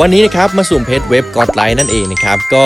วันนี้นะครับมาสุ่มเพชรเว็บกอดไลน์นั่นเองนะครับก็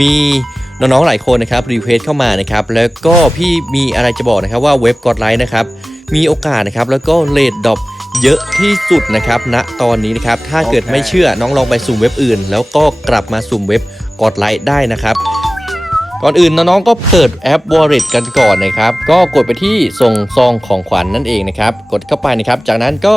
มีน้องๆหลายคนนะครับรีเควสเข้ามานะครับแล้วก็พี่มีอะไรจะบอกนะครับว่าเว็บกอดไลน์นะครับมีโอกาสนะครับแล้วก็เลดดรอปเยอะที่สุดนะครับณตอนนี้นะครับถ้าเกิดไม่เชื่อน้องลองไปสุ่มเว็บอื่น แล้วก็กลับมาสุ่มเว็บกอดไลน์ได้นะครับ ก่อนอื่นน้องๆก็เปิดแอป Wallet กันก่อนนะครับ ก็กดไปที่ส่งซองของขวัญนั่นเองนะครับ กดเข้าไปนะครับ จากนั้นก็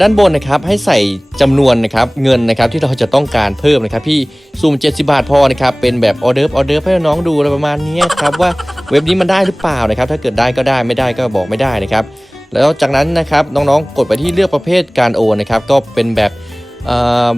ด้านบนนะครับให้ใส่จำนวนนะครับเงินนะครับที่เราจะต้องการเพิ่มนะครับพี่สุ่ม70 บาทพอนะครับเป็นแบบออเดอร์ออเดอร์ให้น้องดูอะไรประมาณนี้ครับว่าเว็บนี้มันได้หรือเปล่านะครับ ถ้าเกิดได้ก็ได้ไม่ได้ก็บอกไม่ได้นะครับ แล้วจากนั้นนะครับน้องๆกดไปที่เลือกประเภทการโอนนะครับก็เป็นแบบ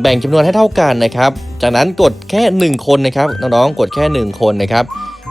แบ่งจำนวนให้เท่ากันนะครับ จากนั้นกดแค่ 1 คนนะครับน้องๆกดแค่ 1 คนนะครับ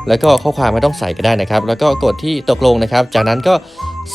แล้วก็ข้อความไม่ต้องใส่ก็ได้นะครับ แล้วก็กดที่ตกลงนะครับ จากนั้นก็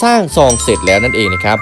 สร้างซองเสร็จแล้วนั่นเองนะครับ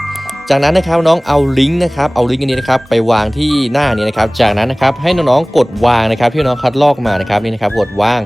จากนั้นนะครับน้องเอาลิงก์นะครับเอาลิงก์อันนี้นะครับไปวางที่หน้านี้นะครับ จากนั้นนะครับให้น้องๆกดวางนะครับที่น้องคัดลอกมานะครับนี่นะครับกดวาง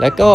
แล้วก็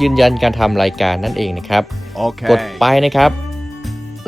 ยืนยันการทำรายการนั่นเองนะครับ Okay. กดไปนะครับ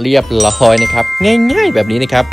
เรียบร้อยนะครับ ง่ายๆแบบนี้นะครับ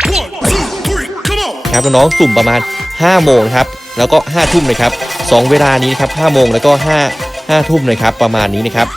ครับน้องๆสุ่มประมาณ 5 โมงนะครับแล้วก็ 5 ทุ่มนะครับ 2 เวลานี้นะครับ5โมงแล้วก็ 5 5 ทุ่มนะครับประมาณนี้นะครับ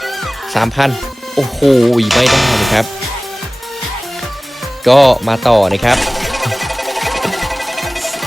3,000 โอ้โหไม่ได้นะครับ ก็มาต่อนะครับ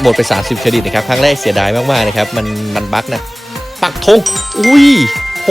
หมดไป 30 เครดิตนะครับครั้งแรกเสียดายมากๆนะครับ มันมันบั๊กนะ ปักธงอุ้ย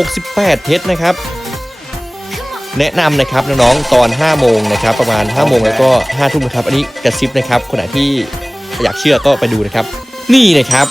68 เพชรนะครับ แนะนำนะครับน้องๆตอน 5 โมงนะครับ ประมาณ 5 โมงแล้วก็ 5 ทุ่มนะครับ อันนี้กระซิบนะครับ คนไหนที่อยากเชื่อก็ไปดูนะครับ นี่นะครับ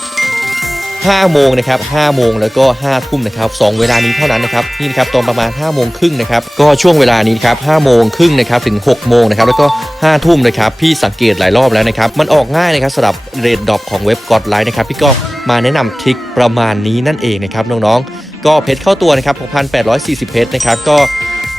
5 โมงนะครับ5โมงแล้วก็5ทุ่มนะครับ2เวลานี้เท่านั้นนะครับนี่นะครับตอนประมาณ 5 โมงครึ่งนะครับก็ช่วงเวลานี้ครับ5โมงครึ่งนะครับถึง 6 โมงนะครับแล้วก็ 5 ทุ่มนะครับพี่สังเกตหลายรอบแล้วนะครับมันออกง่ายนะครับสำหรับเรดดอปของเว็บกอดไลน์นะครับพี่ก็มาแนะนำทริคประมาณนี้นั่นเองนะครับน้องๆ ก็เพชรเข้าตัวนะครับ6,840 เพชรนะครับก็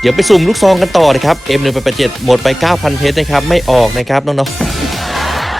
เดี๋ยวไปสุ่มลูกซองกันต่อนะครับ M187 หมดไป 9,000 เพชรนะครับไม่ออกนะครับน้องๆ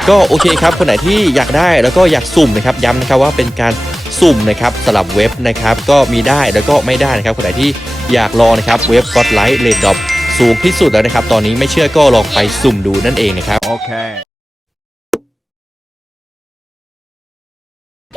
ก็โอเคครับคนไหนที่อยากได้แล้วก็อยากสุ่มนะครับย้ำนะครับว่าเป็นการสุ่มนะครับสลับเว็บนะครับก็มีได้แล้วก็ไม่ได้นะครับคนไหนที่อยากลองนะครับเว็บ g o d l i g h t r a d o p สูงที่สุดแล้วนะครับ ตอนนี้ไม่เชื่อก็ลองไปสุ่มดูนั่นเองนะครับโอเค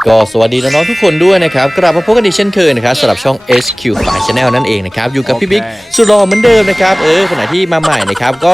ก็สวัสดีน้องๆทุกคนด้วยนะครับกลับมาพบกันอีกเช่นเคยนะครับสำหรับช่อง SQ f i Channel นั่นเองนะครับอยู่กับพี่บิ๊กโอเคสุดหล่อเหมือนเดิมนะครับเออคนไหนที่มาใหม่นะครับก็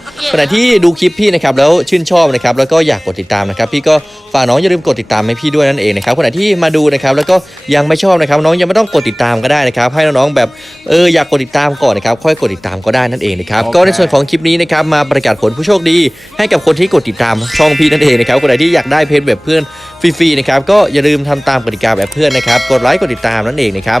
คนไหนที่ดูคลิปพี่นะครับแล้วชื่นชอบนะครับแล้วก็อยากกดติดตามนะครับพี่ก็ฝากน้องอย่าลืมกดติดตามให้พี่ด้วยนั่นเองนะครับคนไหนที่มาดูนะครับแล้วก็ยังไม่ชอบนะครับน้องยังไม่ต้องกดติดตามก็ได้นะครับให้น้องๆแบบเอออยากกดติดตามก่อนนะครับค่อยกดติดตามก็ได้นั่นเองนะครับโอเคก็ในส่วนของคลิปนี้นะครับมาประกาศผลผู้โชคดี ให้กับคนที่กดติดตามช่องพี่นั่นเองนะครับคนไหนที่อยากได้เพจแบบเพื่อนฟรีๆนะครับก็อย่าลืมทำตามกติกาแบบเพื่อนนะครับ กดไลค์กดติดตามนั่นเองนะครับ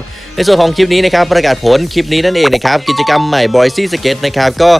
ในส่วนของคลิปนี้นะครับประกาศผลคลิปนี้นั่นเองนะครับ กิจกรรมใหม่บอยซี่สเก็ตนะครับก็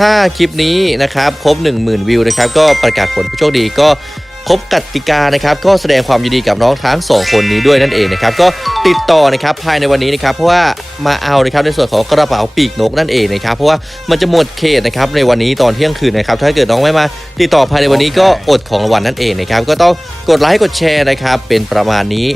ถ้าคลิปนี้นะครับครบ 10,000 วิวนะครับก็ประกาศผลผู้โชคดีก็ ครบกติกานะครับก็แสดงความยินดีกับน้องทั้งสองคนนี้ด้วยนั่นเองนะครับก็ติดต่อนะครับภายในวันนี้นะครับเพราะว่ามาเอานะครับในส่วนของกระเป๋าปีกนกนั่นเองนะครับเพราะว่ามันจะหมดเขตนะครับในวันนี้ตอนเที่ยงคืนนะครับถ้าเกิดน้องไม่มาติดต่อภายในวันนี้ก็โอเคอดของรางวัลนั่นเองนะครับก็ต้องกดไลค์กดแชร์นะครับเป็นประมาณนี้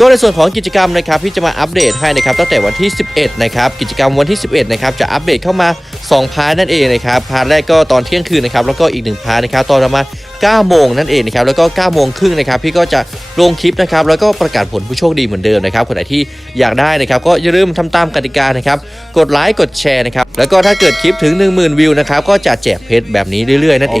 ก็ในส่วนของกิจกรรมนะครับที่จะมาอัปเดตให้นะครับตั้งแต่วันที่ 11นะครับกิจกรรมวันที่ 11นะครับจะอัปเดตเข้ามา 2 พาร์ทนั่นเองนะครับพาร์ทแรกก็ตอนเที่ยงคืนนะครับแล้วก็อีก 1 พาร์ทนะครับตอนประมาณ 9 โมงนั่นเองนะครับแล้วก็ 9 โมงครึ่งนะครับพี่ก็จะลงคลิปนะครับแล้วก็ประกาศผลผู้โชคดีเหมือนเดิมนะครับคนไหนที่อยากได้นะครับก็อย่าลืมทำตามกติกานะครับกดไลค์กดแชร์นะครับแล้วก็ถ้าเกิดคลิปถึง 10,000 วิวนะครับก็จะแจกเพชรแบบนี้เรื่อยๆนั่นเอ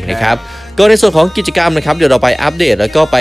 งนะครับก็ในส่วนของกิจกรรมนะครับเดี๋ยวเราไปอัปเดต แล้วก็ไป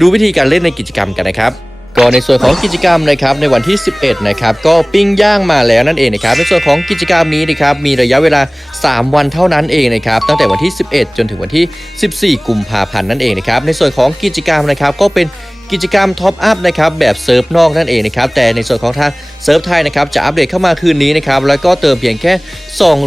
ดูวิธีการเล่นในกิจกรรมกันนะครับ ก็ในส่วนของกิจกรรมนะครับในวันที่ 11นะครับก็ปิ้งย่างมาแล้วนั่นเองนะครับในส่วนของกิจกรรมนี้นะครับมีระยะเวลา 3 วันเท่านั้นเองนะครับตั้งแต่วันที่ 11 จนถึงวันที่ 14 กุมภาพันธ์นั่นเองนะครับในส่วนของกิจกรรมนะครับก็เป็นกิจกรรมท็อปอัพนะครับแบบเซิร์ฟนอกนั่นเองนะครับแต่ในส่วนของทางเซิร์ฟไทยนะครับจะอัปเดตเข้ามาคืนนี้นะครับแล้วก็เติมเพียงแค่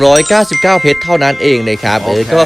299 เพชรเท่านั้นเองนะครับเออโอเคก็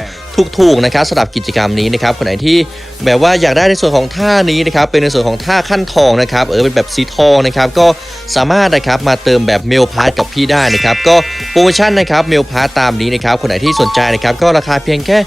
ถูกๆนะครับสำหรับกิจกรรมนี้นะครับคนไหนที่แบบว่าอยากได้ในส่วนของท่านี้นะครับเป็นในส่วนของท่าขั้นทองนะครับเออเป็นแบบสีทองนะครับก็สามารถนะครับมาเติมแบบเมลพาร์ทกับพี่ได้นะครับก็โปรโมชั่นนะครับเมลพาร์ทตามนี้นะครับคนไหนที่สนใจนะครับก็ราคาเพียงแค่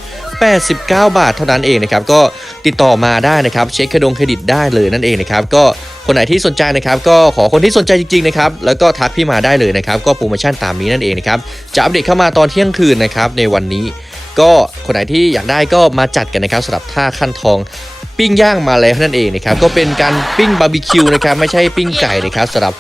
89 บาทเท่านั้นเองนะครับก็ติดต่อมาได้นะครับเช็คเครดงเครดิตได้เลยนั่นเองนะครับก็คนไหนที่สนใจนะครับก็ขอคนที่สนใจจริงๆนะครับแล้วก็ทักพี่มาได้เลยนะครับก็โปรโมชั่นตามนี้นั่นเองนะครับจะอัปเดตเข้ามาตอนเที่ยงคืนนะครับในวันนี้ ก็คนไหนที่อยากได้ก็มาจัดกันนะครับสำหรับท่าขั้นทองปิ้งย่างมาแล้วนั่นเองนะครับก็เป็นการปิ้งบาร์บีคิวนะครับไม่ใช่ปิ้งไก่นะครับสำหรับ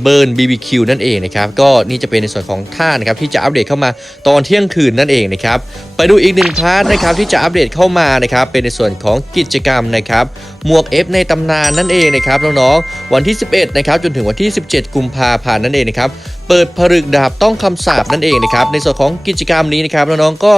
เบิร์น BBQ นั่นเองนะครับก็นี่จะเป็นในส่วนของท่านะครับที่จะอัปเดตเข้ามาตอนเที่ยงคืนนั่นเองนะครับไปดูอีกหนึ่งพาร์ทนะครับที่จะอัปเดตเข้ามานะครับเป็นในส่วนของกิจกรรมนะครับหมวก F ในตำนานนั่นเองนะครับน้องๆวันที่ 11นะครับจนถึงวันที่ 17 กุมภาพันธ์นั่นเองนะครับเปิดผลึกดาบต้องคำสาปนั่นเองนะครับในส่วนของกิจกรรมนี้นะครับน้องๆก็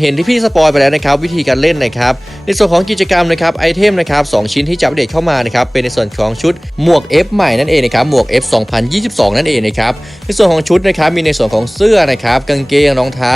เห็นที่พี่สปอยไปแล้วนะครับวิธีการเล่นนะครับในส่วนของกิจกรรมนะครับไอเทมนะครับสชิ้นที่จะอัปเดตเข้ามานะครับเป็นในส่วนของชุดหมวก F ใหม่นั่นเองนะครับหมวก F 2022 นั่นเองนะครับในส่วนของชุดนะครับมีในส่วนของเสื้อนะครับกางเกงรองเท้า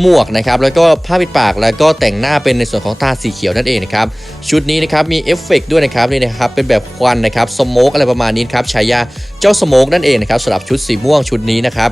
หมวกนะครับแล้วก็ผ้าปิดปากแล้วก็แต่งหน้าเป็นในส่วนของตาสีเขียวนั่นเองนะครับชุดนี้นะครับมีเอฟเฟกต์ด้วยนะครับนี่นะครับเป็นแบบควันนะครับสโมกอะไรประมาณนี้ครับฉายาเจ้าสโมกนั่นเองนะครับสำหรับชุดสีม่วงชุดนี้นะครับ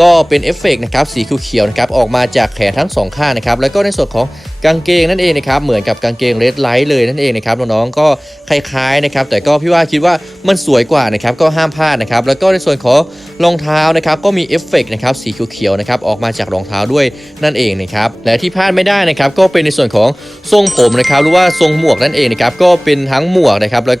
ก็เป็นเอฟเฟกต์นะครับสีเขียวนะครับออกมาจากแขนทั้งสองข้างนะครับแล้วก็ในส่วนของกางเกงนั่นเองนะครับเหมือนกับกางเกงเรดไลท์เลยนั่นเองนะครับน้องๆก็คล้ายๆนะครับแต่ก็พี่ว่าคิดว่ามันสวยกว่านะครับก็ห้ามพลาดนะครับแล้วก็ในส่วนของรองเท้านะครับก็มีเอฟเฟกต์นะครับสีเขียวๆนะครับออกมาจากรองเท้าด้วยนั่นเองนะครับและที่พลาดไม่ได้นะครับก็เป็นในส่วนของทรงผมนะครับหรือว่าทรงหมวกนั่นเองนะครับก็เป็นทั้งหมวกนะครับแล้ว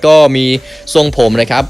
ก็มีทรงผมนะครับ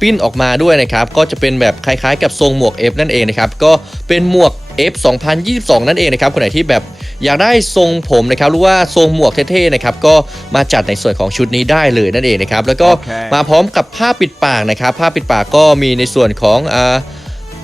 ปิ้นออกมาด้วยนะครับ ก็จะเป็นแบบคล้ายๆ กับทรงหมวก F นั่นเองนะครับ ก็เป็นหมวก F 2022 นั่นเองนะครับคนไหนที่แบบอยากได้ทรงผมนะครับหรือว่าทรงหมวกเท่ๆนะครับก็มาจัดในส่วนของชุดนี้ได้เลยนั่นเองนะครับแล้วก็โอเคมาพร้อมกับผ้าปิดปากนะครับผ้าปิดปากก็มีในส่วนของอ่า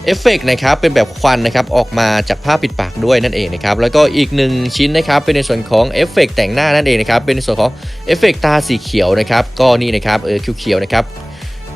เอฟเฟกต์นะครับเป็นแบบควันนะครับออกมาจากผ้าปิดปากด้วยนั่นเองนะครับแล้วก็อีกหนึ่งชิ้นนะครับเป็นในส่วนของเอฟเฟกต์แต่งหน้านั่นเองนะครับเป็นในส่วนของเอฟเฟกต์ตาสีเขียวนะครับก็นี่นะครับเออเขียวๆนะครับ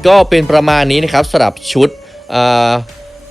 ก็เป็นประมาณนี้นะครับสำหรับชุด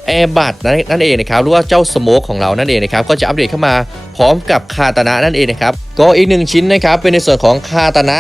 แอร์บัตนั่นเองนะครับหรือว่าเจ้าสโมกของเรานั่นเองนะครับก็จะอัปเดตเข้ามาพร้อมกับคาตานะนั่นเองนะครับก็อีกหนึ่งชิ้นนะครับเป็นในส่วนของคาตานะ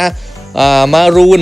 มารูน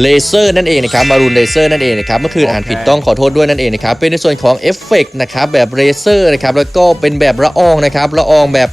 เลเซอร์นั่นเองนะครับมารูนเลเซอร์นั่นเองนะครับเมื่อคืนอ่านผิดต้องขอโทษด้วยนั่นเองนะครับเป็นในส่วนของเอฟเฟกต์นะครับแบบเลเซอร์นะครับแล้วก็เป็นแบบละอองนะครับละอองแบบ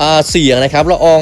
อ่าเสียงนะครับละออง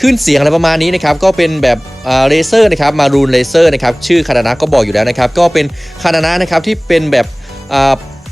ขึ้นเสียงอะไรประมาณนี้นะครับก็เป็นแบบอ่า เลเซอร์นะครับมารูนเลเซอร์นะครับชื่อคานานะก็บอกอยู่แล้วนะครับก็เป็นคานานะนะครับที่เป็นแบบ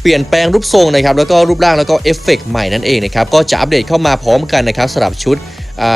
เปลี่ยนแปลงรูปทรงนะครับแล้วก็รูปร่างแล้วก็เอฟเฟกต์ใหม่นั่นเองนะครับก็จะอัปเดตเข้ามาพร้อมกันนะครับสำหรับชุด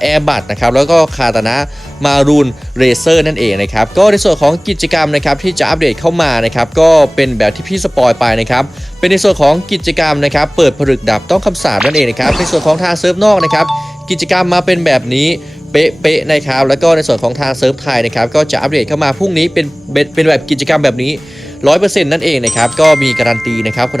แอร์บัตนะครับแล้วก็คาตานะมารูนเรเซอร์นั่นเองนะครับก็ในส่วนของกิจกรรมนะครับที่จะอัปเดตเข้ามานะครับก็เป็นแบบที่พี่สปอยไปนะครับเป็นในส่วนของกิจกรรมนะครับเปิดผลึกดับต้องคำสาปนั่นเองนะครับในส่วนของทางเซิร์ฟนอกนะครับกิจกรรมมาเป็นแบบนี้ เป๊ะๆนะครับ แล้วก็ในส่วนของทางเซิร์ฟไทยนะครับก็จะอัปเดตเข้ามาพรุ่งนี้เป็นเป็นแบบกิจกรรมแบบนี้100%นั่นเองนะครับ ก็มีการันตีนะครับ คนไ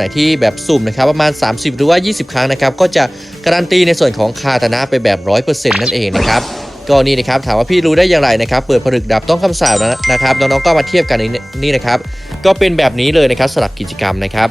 หนที่แบบสุ่มนะครับประมาณ 30 หรือว่า 20 ครั้งนะครับ ก็จะการันตีในส่วนของคาตานะไปแบบ100%นั่นเองนะครับ ก็นี่นะครับ ถามว่าพี่รู้ได้อย่างไรนะครับ เปิดผลึกดับต้องคำสาปนะนะครับ น้องๆก็มาเทียบกันในนี่นะครับ ก็เป็นแบบนี้เลยนะครับสำหรับกิจกรรมนะครับ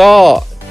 ก็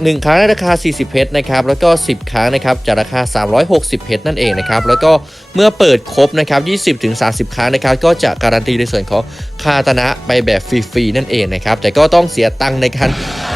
1 ครั้งในราคา 40 เพชรนะครับแล้วก็ 10 ครั้งนะครับจะราคา 360 เพชรนั่นเองนะครับแล้วก็เมื่อเปิดครบนะครับ 20ถึง30 ครั้งนะครับก็จะการันตีในส่วนของคาตนะไปแบบฟรีๆนั่นเองนะครับแต่ก็ต้องเสียตังค์ในการ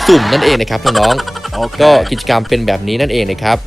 สุ่มนั่นเองนะครับน้องๆโอเคก็กิจกรรมเป็นแบบนี้นั่นเองนะครับ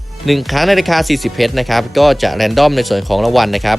1ครั้งในราคา 40 เพชรนะครับก็จะแรนดอมในส่วนของรางวัลนะครับ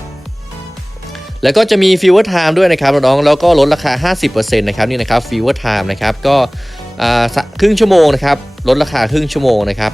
แล้วก็จะมีฟิวเวอร์ไทม์ด้วยนะครับน้องๆแล้วก็ลดราคา 50%นะครับนี่นะครับฟิวเวอร์ไทม์นะครับก็อ่าสะ ครึ่งชั่วโมงนะครับลดราคาครึ่งชั่วโมงนะครับ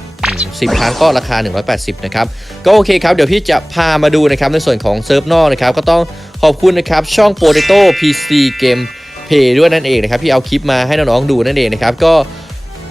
สิบครั้งก็ราคา 180 นะครับ ก็โอเคครับ เดี๋ยวพี่จะพามาดูนะครับ ในส่วนของเซิร์ฟนอกนะครับ ก็ต้องขอบคุณนะครับ ช่อง Potato PC Game Play ด้วยนั่นเองนะครับที่เอาคลิปมาให้น้องๆดูนั่นเองนะครับ ก็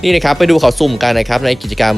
นี่นะครับ ไปดูเขาสุ่มกันนะครับ ในกิจกรรม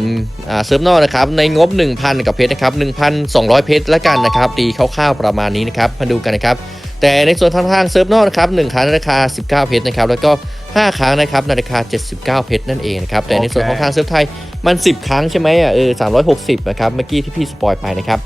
เซิร์ฟนอกนะครับ ในงบ 1,000 กับเพชรนะครับ 1,200 เพชรละกันนะครับตีคร่าวๆประมาณนี้นะครับ มาดูกันนะครับ แต่ในส่วนทางทางเซิร์ฟนอกนะครับ1ครั้งราคา 19 เพชรนะครับ แล้วก็ 5 ครั้งนะครับในราคา 79 เพชรนั่นเองนะครับ แต่ในส่วนของทางเซิร์ฟไทยมัน 10 ครั้งใช่ไหมอะเออ360 นะครับ เมื่อกี้ที่พี่สปอยไปนะครับ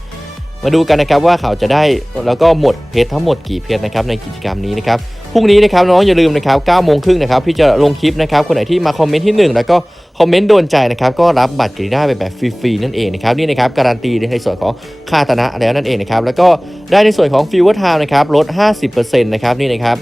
มาดูกันนะครับว่าเขาจะได้แล้วก็หมดเพชรทั้งหมดกี่เพชรนะครับในกิจกรรมนี้นะครับพรุ่งนี้นะครับน้องอย่าลืมนะครับ9โมงครึ่งนะครับพี่จะลงคลิปนะครับคนไหนที่มาคอมเมนต์ที่ 1 แล้วก็คอมเมนต์โดนใจนะครับก็รับบัตรกรีด้าไปแบบฟรีๆนั่นเองนะครับนี่นะครับการันตีในส่วนของค่าตนะแล้วนั่นเองนะครับแล้วก็ได้ในส่วนของฟิวเวอร์ไทม์นะครับลด 50%นะครับนี่นะครับ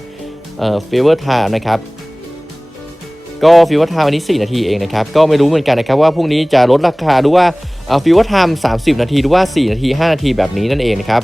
เอ่อฟิวเวอร์ไทม์นะครับ ก็ฟิวเวอร์ไทม์วันนี้ 4 นาทีเองนะครับ ก็ไม่รู้เหมือนกันนะครับว่าพรุ่งนี้จะลดราคาหรือว่าฟิวเวอร์ไทม์30 นาทีหรือว่า 4 นาที 5 นาทีแบบนี้นั่นเองนะครับ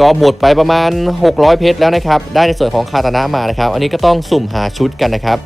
ก็หมดไปประมาณ 600 เพชรแล้วนะครับ ได้ในส่วนของคาตานะมานะครับ อันนี้ก็ต้องสุ่มหาชุดกันนะครับ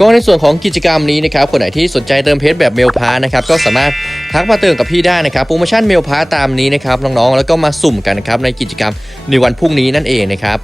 ก็ในส่วนของกิจกรรมนี้นะครับคนไหนที่สนใจเติมเพชรแบบเมลพานะครับก็สามารถ ทักมาเติมกับพี่ได้นะครับโปรโมชั่นเมลพาร์ตามนี้นะครับน้องๆแล้วก็มาสุ่มกันนะครับในกิจกรรมในวันพรุ่งนี้นั่นเองนะครับ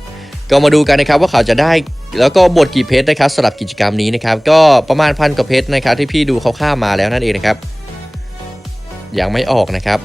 ก็มาดูกันนะครับว่าเขาจะได้แล้วก็บทกี่เพชรนะครับสำหรับกิจกรรมนี้นะครับก็ประมาณพันกว่าเพชรนะครับที่พี่ดูเขาข้ามๆมาแล้วนั่นเองนะครับยังไม่ออกนะครับ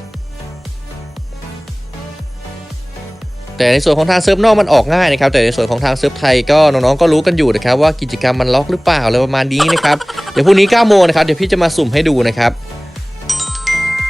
แต่ในส่วนของทางเซิร์ฟนอกมันออกง่ายนะครับ แต่ในส่วนของทางเซิร์ฟไทยก็น้องๆก็รู้กันอยู่นะครับว่ากิจกรรมมันล็อกหรือเปล่าอะไรประมาณนี้นะครับเดี๋ยวพรุ่งนี้9โมงนะครับเดี๋ยวพี่จะมาสุ่มให้ดูนะครับ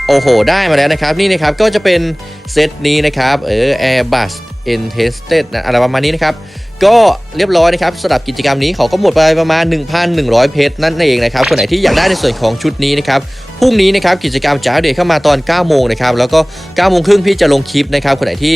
โอ้โห ได้มาแล้วนะครับ นี่นะครับ ก็จะเป็นเซตนี้นะครับ เออ Airbus e n t e s t e d นะอะไรประมาณนี้นะครับ ก็เรียบร้อยนะครับสำหรับกิจกรรมนี้เขาก็หมดไปประมาณ 1,100 เพชรนั่นเองนะครับคนไหนที่อยากได้ในส่วนของชุดนี้นะครับพรุ่งนี้นะครับกิจกรรมจะอัปเดตเข้ามาตอน 9 โมงนะครับแล้วก็ 9 โมงครึ่งพี่จะลงคลิปนะครับคนไหนที่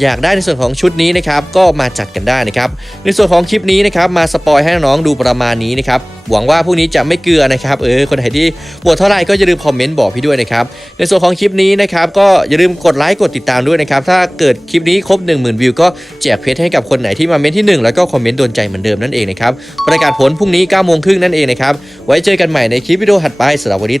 อยากได้ในส่วนของชุดนี้นะครับก็มาจัดกันได้นะครับในส่วนของคลิปนี้นะครับมาสปอยให้น้องดูประมาณนี้นะครับ หวังว่าพวกนี้จะไม่เกลือนะครับเออคนไหนที่หมดเท่าไรก็อย่าลืมคอมเมนต์บอกพี่ด้วยนะครับในส่วนของคลิปนี้นะครับก็อย่าลืมกดไลค์กดติดตามด้วยนะครับถ้าเกิดคลิปนี้ครบ 10,000 วิว ก็แจกเพชรให้กับคนไหนที่มาเม้นที่ 1 แล้วก็คอมเมนต์โดนใจเหมือนเดิมนั่นเองนะครับประกาศผลพรุ่งนี้9โมงครึ่งนั่นเองนะครับไว้เจอกันใหม่ในคลิปวิดีโอถัดไปสำหรับวันนี้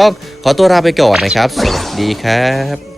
ต้องขอตัวลาไปก่อนนะครับ สวัสดีครับ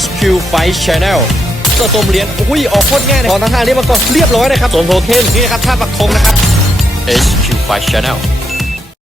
HQ Fight Channel ตัวตมเหรียญอุ้ยออกโคตรง่ายนะตอนทางทางเรียบมาก่อนเรียบร้อยนะครับสวมโทเค็นนี่นะครับท่าปักธงนะครับ HQ Fight Channel